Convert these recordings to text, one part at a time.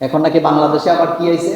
এখন নাকি বাংলাদেশে আবার কি আইছে?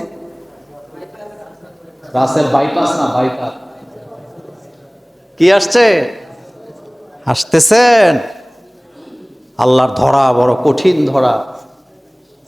রাসেল বাইপাস না বাইপাস কি আসছে? আসতেছেন? আল্লাহর ধরা, বড় কঠিন ধরা।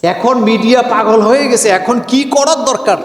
এখন মিডিয়া পাগল হয়ে গেছে। এখন কি করার দরকার?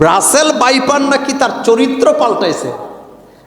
ব্রাসেল বাইপার নাকি তার চরিত্র পাল্টাইছে?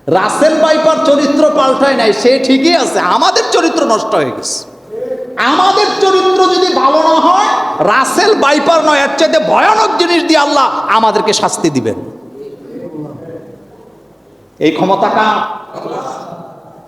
রাসেল বাইপার চরিত্র পাল্টায় নাই, সে ঠিকই আছে। আমাদের চরিত্র নষ্ট হয়ে গেছে। আমাদের চরিত্র যদি ভালো না হয় রাসেল বাইপার নয়, এর চাইতে ভয়ানক জিনিস দিয়ে আল্লাহ আমাদেরকে শাস্তি দিবেন। এই ক্ষমতা কার?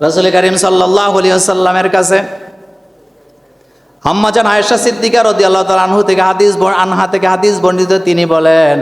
রাসুল করিম সাল্লাহ সাল্লামের কাছে। আম্মাজান আয়েশা সিদ্দিকা রদি আল্লাহ আনহু থেকে হাদিস আনহা থেকে হাদিস বর্ণিত তিনি বলেন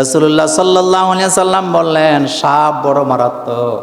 রসুল্লাহ সাল্লাহ সাল্লাম বললেন, সাপ বড় মারাত্মক।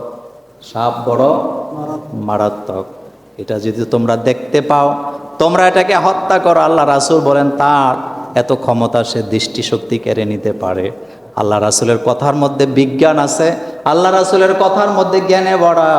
সাপ বড় মারাত্মক। এটা যদি তোমরা দেখতে পাও তোমরা এটাকে হত্যা করো, আল্লাহ রাসুল বলেন, তার এত ক্ষমতা সে দৃষ্টিশক্তি কেড়ে নিতে পারে। আল্লাহ রাসুলের কথার মধ্যে বিজ্ঞান আছে। আল্লাহ রাসুলের কথার মধ্যে জ্ঞানে ভরা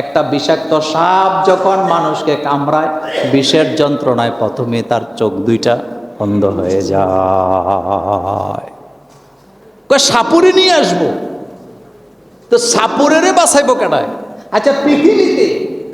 একটা বিষাক্ত সাপ যখন মানুষকে কামড়ায়, বিষের যন্ত্রণায় প্রথমে তার চোখ দুইটা বন্ধ হয়ে যায়। সাপুরে নিয়ে আসব? তো সাপুরেরে বাঁচাইবো কেনায় আচ্ছা পৃথিবীতে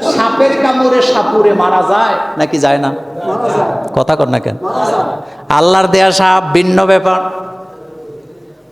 সাপের কামড়ে সাপুরে মারা যায়? নাকি যায় না? কথা কর না কেন? আল্লাহর দেয়া সাপ ভিন্ন ব্যাপার।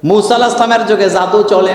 মুসাল ইসলামের যুগে জাদু চলে।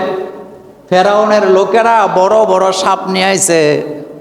ফেরাউনের লোকেরা বড় বড় সাপ নিয়ে আইছে।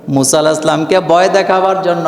মুসাল ইসলামকে ভয় দেখাবার জন্য।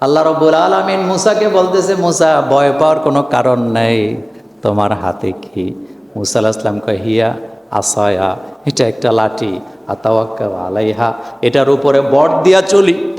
আল্লাহ রবুল আলমিন মুসাকে বলতেছে মুসা ভয় পাওয়ার কোনো কারণ নেই। তোমার হাতে কি? মুসা ইসলাম কয় হিয়া আসায়া এটা একটা লাঠি। আতাওয়াক্কা আলাইহা। এটার উপরে বট দিয়া চলি।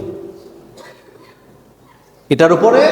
এটার উপরে?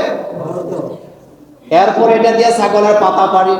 এরপরে এটা দিয়ে ছাগলের পাতা পারি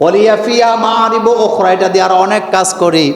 অলিয়াফিয়া মা আরিব ওখরা এটা দিয়ে আর অনেক কাজ করি।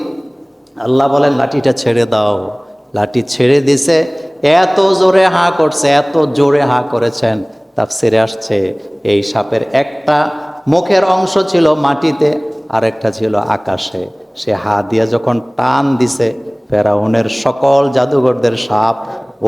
আল্লাহ বলেন, লাঠিটা ছেড়ে দাও। লাঠি ছেড়ে দিছে। এত জোরে হাঁ করছে, এত জোরে হাঁ করেছেন তাফসিরে আসছে। এই সাপের একটা মুখের অংশ ছিল মাটিতে আর একটা ছিল আকাশে। সে হা দিয়ে যখন টান দিছে ফেরাউনের সকল জাদুঘরদের সাপ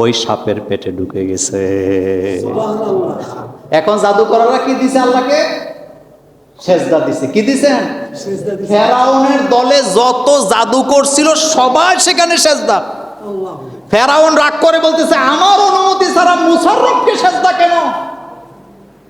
ওই সাপের পেটে ঢুকে গেছে। এখন জাদুকররা কি দিছে আল্লাহকে? সেজদা দিছে। কি দিছেন ফেরাউনের দলে যত জাদুকর ছিল সবাই সেখানে সেজদা। ফেরাউন রাগ করে বলতেছে আমার অনুমতি ছাড়া মুসাররফকে সেজদা কেন?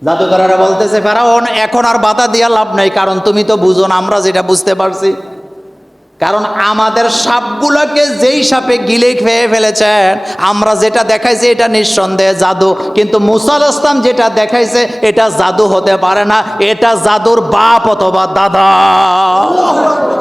জাদুকররা বলতেছে ফেরাউন এখন আর বাধা দিয়া লাভ নাই কারণ তুমি তো বুঝো না আমরা যেটা বুঝতে পারছি কারণ আমাদের সাপগুলোকে যেই সাপে গিলে খেয়ে ফেলেছেন, আমরা যেটা দেখাইছি এটা নিঃসন্দেহে জাদু। কিন্তু মুসাল ইসলাম যেটা দেখাইছে, এটা জাদু হতে পারে না। এটা জাদুর বাপ অথবা দাদা।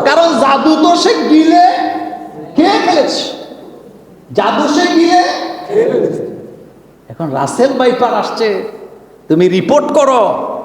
কারণ জাদু তো সে গিলে খেয়ে ফেলেছে। জাদু সে গিলে এখন রাসেল বাইপার আসছে। তুমি রিপোর্ট করো,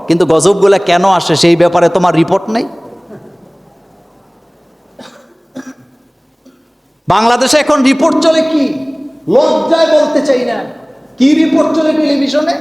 কিন্তু গজবগুলা কেন আসে সেই ব্যাপারে তোমার রিপোর্ট নেই? বাংলাদেশে এখন রিপোর্ট চলে কি? লজ্জায় বলতে চাই না। কি রিপোর্ট চলে টেলিভিশনে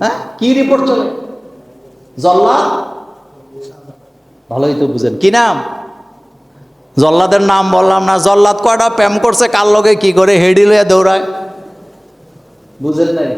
হ্যাঁ? কি রিপোর্ট চলে? জল্লাদ? ভালোই তো বুঝেন। কি নাম? জল্লাদের নাম বললাম না। জল্লাদ কয়টা? প্যাম করছে কার লগে, কি করে? হেডি লয়ে দৌড়ায়। বুঝেন নাই?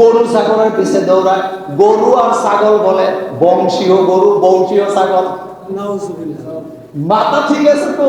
গরু, ছাগলের পিছে দৌড়ায়। গরু আর ছাগল বলে বংশীয়। গরু বংশীয় ছাগল। মাথা ঠিক আছে তো?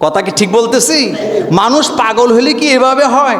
কথা কি ঠিক বলতেছি? মানুষ পাগল হলে কি এভাবে হয়?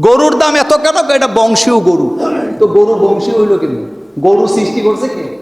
গরুর দাম এত কেন? এটা বংশীয় গরু। তো গরু বংশীয় হইল কেন? গরু সৃষ্টি করছে কে?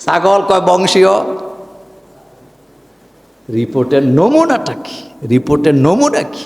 ছাগল কয় বংশীয়? রিপোর্টের নমুনাটা কি? রিপোর্টের নমুনা কি?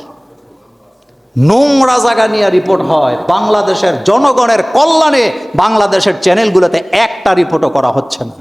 নোংরা জায়গা নিয়ে রিপোর্ট হয়। বাংলাদেশের জনগণের কল্যাণে বাংলাদেশের চ্যানেলগুলোতে একটা রিপোর্টও করা হচ্ছে না।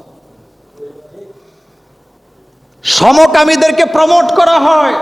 সমকামীদেরকে প্রমোট করা হয়।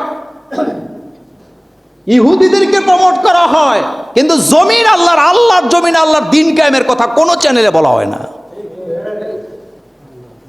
ইহুদিদেরকে প্রমোট করা হয়। কিন্তু জমিন আল্লাহর আল্লাহর জমিন, আল্লাহর দিন কায়েমের কথা কোনো চ্যানেলে বলা হয় না।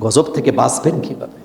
গজব থেকে বাঁচবেন কীভাবে?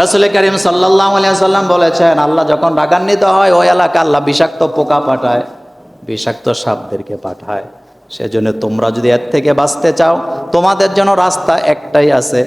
রাসুল করিম সাল্লাহ সাল্লাম বলেছেন, আল্লাহ যখন রাগান্বিত হয়, ওই এলাকা আল্লাহ বিষাক্ত পোকা পাঠায়, বিষাক্ত সাপদেরকে পাঠায়। সেজন্য তোমরা যদি এর থেকে বাঁচতে চাও, তোমাদের জন্য রাস্তা একটাই আছে,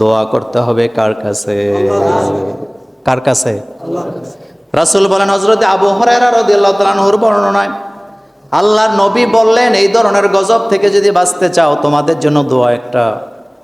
দোয়া করতে হবে কার কাছে? কার কাছে? রাসূল বলেন হজরত আবু হরাইরা রাদিয়াল্লাহু বর্ণনায়, আল্লাহর নবী বললেন, এই ধরনের গজব থেকে যদি বাঁচতে চাও, তোমাদের জন্য দোয়া একটা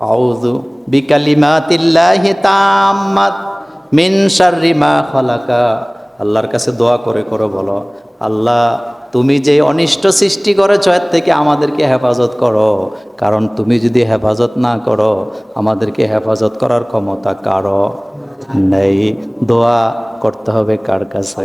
আউযু বিকালিমাতিল্লাহি তাম্মাত মিন শাররি মা খালাকা। আল্লাহর কাছে দোয়া করে করে বলো, আল্লাহ, তুমি যে অনিষ্ট সৃষ্টি করেছ, এর থেকে আমাদেরকে হেফাজত করো। কারণ তুমি যদি হেফাজত না করো, আমাদেরকে হেফাজত করার ক্ষমতা কারও নেই। দোয়া করতে হবে কার কাছে?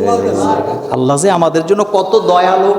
আল্লাহ যে আমাদের জন্য কত দয়ালু।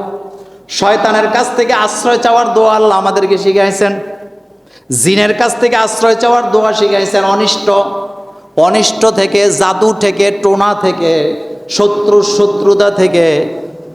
শয়তানের কাছ থেকে আশ্রয় চাওয়ার দোয়া আল্লাহ আমাদেরকে শিখাইছেন জিনের কাছ থেকে আশ্রয় চাওয়ার দোয়া শিখাইছেন, অনিষ্ট। অনিষ্ট থেকে, জাদু থেকে, টোনা থেকে শত্রু শত্রুতা থেকে,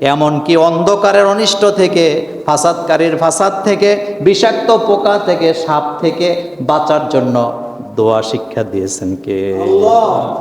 এমনকি অন্ধকারের অনিষ্ট থেকে, ফাসাদকারীর ফাসাদ থেকে, বিষাক্ত পোকা থেকে, সাপ থেকে বাঁচার জন্য। দোয়া শিক্ষা দিয়েছেন কে?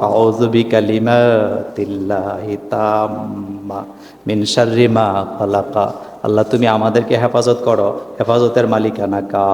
আউযু বিকালিমাতিল্লাহি তাম্মা মিন শাররি মা খালাকা। আল্লাহ তুমি আমাদেরকে হেফাজত করো। হেফাজতের মালিকানা কা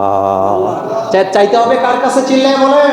চাইতে হবে কার কাছে চিল্লায় বলে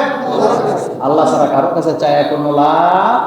আল্লাহ ছাড়া কারও কাছে চায় কোনো লাভ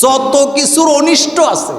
যত কিছুর অনিষ্ট আছে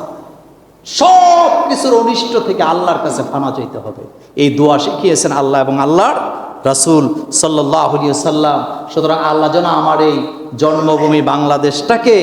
সব কিছুর অনিষ্ট থেকে আল্লাহর কাছে ফানা চাইতে হবে। এই দোয়া শিখিয়েছেন আল্লাহ এবং আল্লাহর রাসূল সাল্লাহ সাল্লাম সুতরাং আল্লাহ যেন আমার এই জন্মভূমি বাংলাদেশটাকে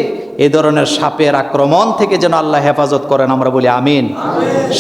এ ধরনের সাপের আক্রমণ থেকে যেন আল্লাহ হেফাজত করেন, আমরা বলি আমিন।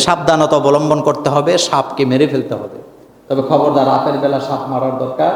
সাবধানতা অবলম্বন করতে হবে, সাপকে মেরে ফেলতে হবে। তবে খবরদার, রাতের বেলা সাপ মারার দরকার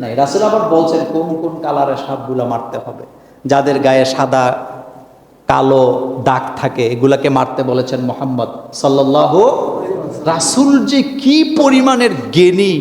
নাই। রাসুল আবার বলছেন, কোন কোন কালারের সাপগুলো মারতে হবে? যাদের গায়ে সাদা, কালো দাগ থাকে, এগুলাকে মারতে বলেছেন মোহাম্মদ সাল্লাহ রাসুল যে কি পরিমাণের জ্ঞানী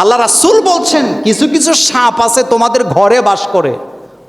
আল্লাহ রাসুল বলছেন, কিছু কিছু সাপ আছে তোমাদের ঘরে বাস করে।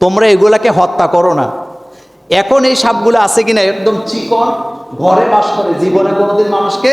তোমরা এগুলাকে হত্যা করো না। এখন এই সাপগুলো আছে কিনা একদম চিকন, ঘরে বাস করে। জীবনে কোনোদিন মানুষকে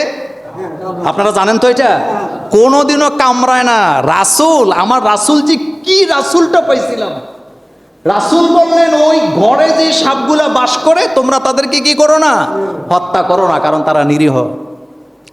আপনারা জানেন তো এটা? কোনোদিনও কামড়ায় না। রাসুল, আমার রাসুল যে কি রাসুলটা পাইছিলাম? রাসুল বললেন, ওই ঘরে যে সাপগুলা বাস করে, তোমরা তাদেরকে কি করো না? হত্যা করো না, কারণ তারা নিরীহ।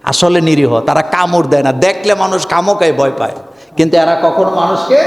আসলে নিরীহ, তারা কামড় দেয় না। দেখলে মানুষ কামকায় ভয় পায়। কিন্তু এরা কখনো মানুষকে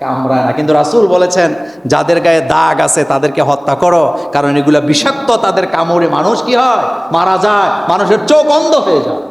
কামড়ায় না। কিন্তু রাসুল বলেছেন, যাদের গায়ে দাগ আছে তাদেরকে হত্যা করো। কারণ এগুলা বিষাক্ত, তাদের কামড়ে মানুষ কি হয়? মারা যায়। মানুষের চোখ অন্ধ হয়ে যায়।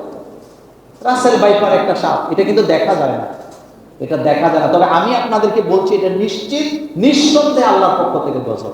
রাসেল বাইপার একটা সাপ। এটা কিন্তু দেখা যায় না। এটা দেখা যায় না। তবে আমি আপনাদেরকে বলছি, এটা নিশ্চিত, নিঃসন্দেহে আল্লাহর পক্ষ থেকে গজব।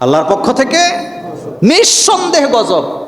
আল্লাহর পক্ষ থেকে নিঃসন্দেহে গজব।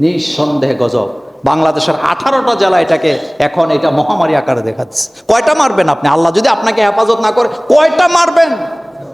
নিঃসন্দেহে গজব। বাংলাদেশের আঠারোটা জেলা এটাকে এখন এটা মহামারী আকারে দেখাচ্ছে। কয়টা মারবেন আপনি? আল্লাহ যদি আপনাকে হেফাজত না করে, কয়টা মারবেন?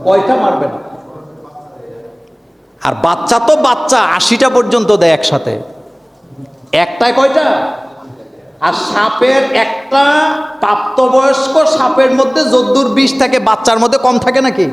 কয়টা মারবেন? আর বাচ্চা তো বাচ্চা, আশিটা পর্যন্ত দেয় একসাথে। একটায় কয়টা? আর সাপের একটা প্রাপ্তবয়স্ক সাপের মধ্যে যদ্দুর বিষ থাকে, বাচ্চার মধ্যে কম থাকে নাকি?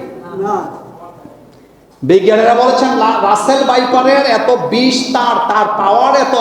বিজ্ঞানীরা বলেছেন রাসেল বাইপারের এত বিষ তার তার পাওয়ার এত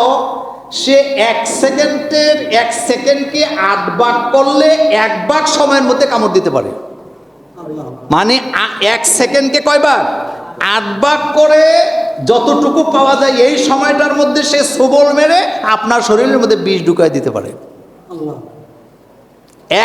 সে এক সেকেন্ডের এক সেকেন্ডকে আট ভাগ করলে এক ভাগ সময়ের মধ্যে কামড় দিতে পারে। মানে এক সেকেন্ডকে কয়বার আট ভাগ করে যতটুকু পাওয়া যায় এই সময়টার মধ্যে সে সবল মেরে আপনার শরীরের মধ্যে বিষ ঢুকায় দিতে পারে।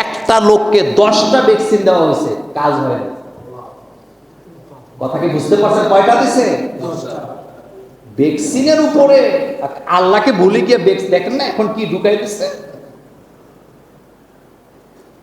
একটা লোককে দশটা ভ্যাকসিন দেওয়া হয়েছে কাজ হয় কথা কি বুঝতে পারছেন কয়টা দিছে? ভ্যাকসিনের উপরে। আল্লাহকে ভুলে গিয়ে দেখেন না এখন কি ঢুকাই দিচ্ছে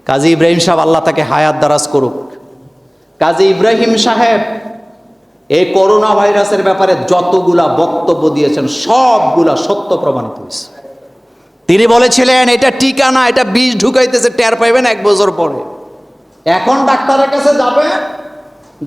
কাজী ইব্রাহিম সাহেব, আল্লাহ তাকে হায়াত দারাজ করুক। কাজী ইব্রাহিম সাহেব, এই করোনা ভাইরাসের ব্যাপারে যতগুলা বক্তব্য দিয়েছেন, সবগুলা সত্য প্রমাণিত হয়েছে। তিনি বলেছিলেন, এটা টিকা না, এটা বিষ ঢুকাইতেছে, টের পাইবেন এক বছর পরে। এখন ডাক্তারের কাছে যাবে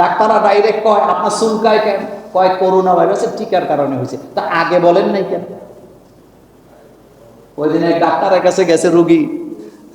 ডাক্তাররা ডাইরেক্ট কয়, আপনার চুলকায় কেন? কয়, করোনা ভাইরাসের টিকার কারণে হয়েছে। তা আগে বলেন নাই কেন? ওই দিন এক ডাক্তারের কাছে গেছে রুগী,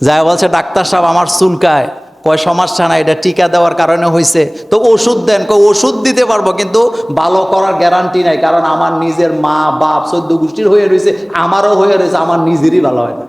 যায় বলছে, ডাক্তার সাহেব, আমার চুলকায়। কয় সমস্যা না এটা টিকা দেওয়ার কারণে হয়েছে। তো ওষুধ দেন, কয়, ওষুধ দিতে পারব, কিন্তু ভালো করার গ্যারান্টি নাই, কারণ আমার নিজের মা, বাপ সদ্য গোষ্ঠীর হয়ে রয়েছে, আমারও হয়ে রয়েছে, আমার নিজেরই ভালো হয় না।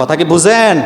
কথা কি বুঝেন?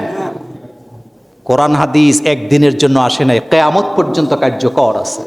কোরআন হাদিস একদিনের জন্য আসে নাই, কেয়ামত পর্যন্ত কার্যকর আছে।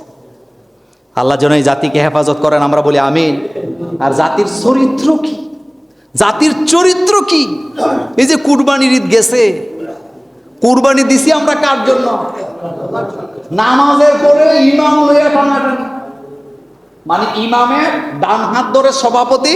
আল্লাহ যেন এই জাতিকে হেফাজত করেন, আমরা বলি আমিন। আর জাতির চরিত্র কি? জাতির চরিত্র কি? এই যে কুরবানির ঈদ গেছে, কুরবানি দিছি আমরা কার জন্য? নামাজের পরে ইমাম মানে ইমামের ডান হাত ধরে সভাপতি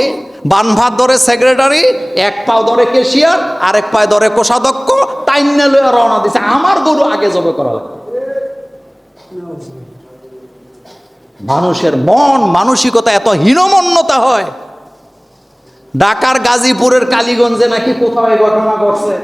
বান হাত ধরে সেক্রেটারি, এক পাও ধরে কেশিয়ার, আরেক পায়ে ধরে কোষাধ্যক্ষ টাইনা রওনা দিছে। আমার গরু আগে জবে করা মানুষের মন, মানসিকতা এত হীনমন্যতা হয়। ঢাকার গাজীপুরের কালীগঞ্জে নাকি কোথাও ঘটনা ঘটছে।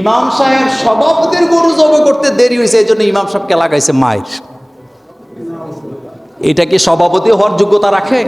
ইমাম সাহেব সভাপতির গরু জবে করতে দেরি হয়েছে, এই জন্য ইমাম সাহেবকে লাগাইছে মায়ের। এটা কি সভাপতি হওয়ার যোগ্যতা রাখে?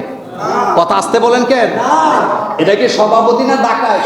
কথা আসতে বলেন কেন? এটা কি সভাপতি না ডাকাত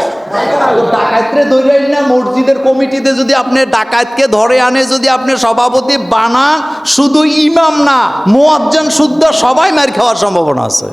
ডাকাতরে ধরে না, মসজিদের কমিটিতে যদি আপনি ডাকাতকে ধরে আনে, যদি আপনি সভাপতি বানান শুধু ইমাম না, মোয়াজ্জান, শুদ্ধ সবাই মার খাওয়ার সম্ভাবনা আছে।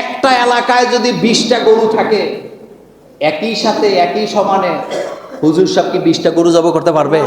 একটা এলাকায় যদি বিশটা গরু থাকে, একই সাথে, একই সমানে, হুজুর সাহেব কি বিশটা গরু জব করতে পারবে?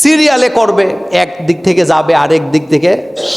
সিরিয়ালে করবে এক দিক থেকে যাবে আরেক দিক থেকে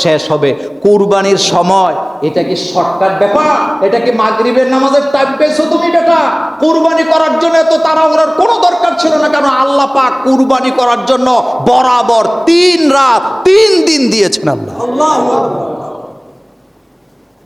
শেষ হবে। কুরবানির সময় এটা কি শর্টকাট ব্যাপার? এটা কি মাগরিবের নামাজের টাইম পেয়েছ তুমি বেটা? কুরবানি করার জন্য এত তাড়াহুড়ার কোনো দরকার ছিল না কেন? আল্লাহ পাক কুরবানি করার জন্য বরাবর তিন রাত তিন দিন দিয়েছেন আল্লাহ।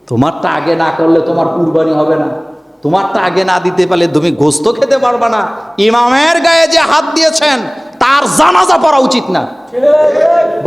তোমারটা আগে না করলে তোমার কুরবানি হবে না। তোমারটা আগে না দিতে পারলে তুমি গোস্ত খেতে পারবে না। ইমামের গায়ে যে হাত দিয়েছেন তার জানাজা পড়া উচিত না।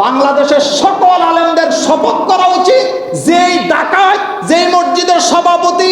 বাংলাদেশের সকল আলেমদের শপথ করা উচিত, যেই ডাকাত, যেই মসজিদের সভাপতি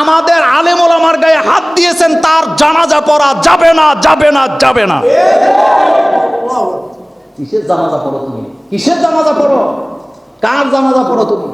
আমাদের আলেম ওলামার গায়ে হাত দিয়েছেন, তার জানাজা পড়া যাবে না যাবে না যাবে না। কিসের জানাজা পড়ো তুমি? কিসের জানাজা পড়ো? কার জানাজা পড়ো তুমি?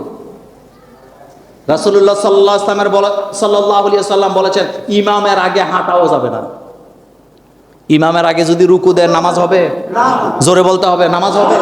রাসুল্লাহ সাল্লাহ ইসলামের বলা সাল্লাহ সাল্লাম বলেছেন, ইমামের আগে হাঁটাও যাবে না। ইমামের আগে যদি রুকু দেন, নামাজ হবে? জোরে বলতে হবে, নামাজ হবে?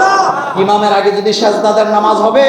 ইমামের আগে যদি সাজদা নামাজ হবে?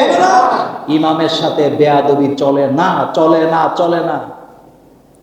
ইমামের সাথে বেয়াদবি চলে না চলে না চলে না।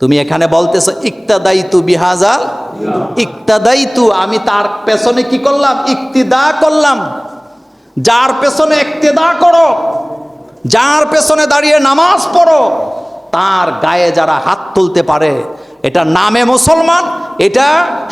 তুমি এখানে বলতেছো ইকতাদাই তু বিহাজাল ইকতাদাই তু আমি তার পেছনে কি করলাম? ইক্তিদা করলাম। যার পেছনে ইক্তেদা করো, যার পেছনে দাঁড়িয়ে নামাজ পড়ো, তার গায়ে যারা হাত তুলতে পারে এটা নামে মুসলমান, এটা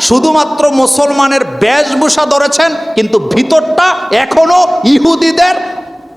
শুধুমাত্র মুসলমানের বেশভূষা ধরেছেন, কিন্তু ভিতরটা এখনও ইহুদিদের,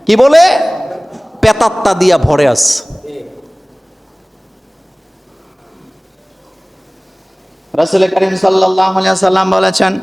কি বলে? পেতাত্তা দিয়া ভরে আছে। রাসুল করিম সাল্লাম বলেছেন,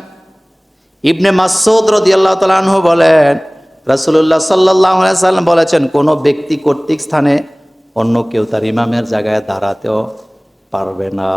ইবনে মাসুদ রদিয়াল্লাহ তালাহু বলেন রাসুল্লাহ সাল্লাহ সাল্লাম বলেছেন, কোনো ব্যক্তি কর্তৃক স্থানে অন্য কেউ তার ইমামের জায়গায় দাঁড়াতেও পারবে না।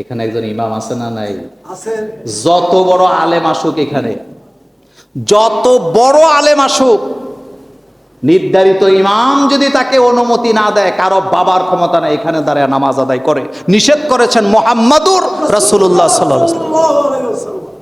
এখানে একজন ইমাম আছে না নাই? যত বড় আলেম আসুক এখানে যত বড় আলেম আসুক নির্ধারিত ইমাম যদি তাকে অনুমতি না দেয় কারও বাবার ক্ষমতা নেই এখানে দাঁড়ায় নামাজ আদায় করে। নিষেধ করেছেন মোহাম্মদুর রাসুল্লাহ সাল্লাহ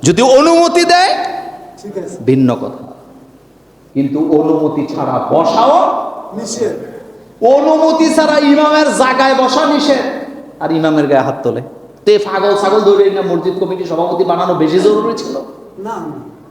যদি অনুমতি দেয় ভিন্ন কথা। কিন্তু অনুমতি ছাড়া বসাও নিষেধ। অনুমতি ছাড়া ইমামের জায়গায় বসা নিষেধ। আর ইমামের গায়ে হাত তোলে। তে পাগল ছাগল ধরে না মসজিদ কমিটি সভাপতি বানানো বেশি জরুরি ছিল? না।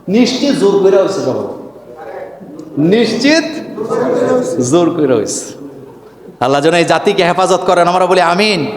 নিশ্চিত জোর করে হয়েছে সভাপতি। নিশ্চিত জোর করে হয়েছে। আল্লাহ যেন এই জাতিকে হেফাজত করেন আমরা বলি আমিন।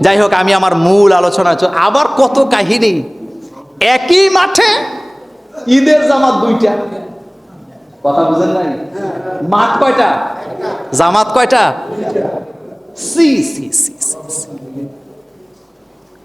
যাই হোক আমি আমার মূল আলোচনা আবার কত কাহিনী? একই মাঠে ঈদের জামাত দুইটা। কথা বুঝেন নাই? মাঠ কয়টা? জামাত কয়টা সি সি সি।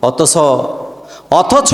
অথচ অথচ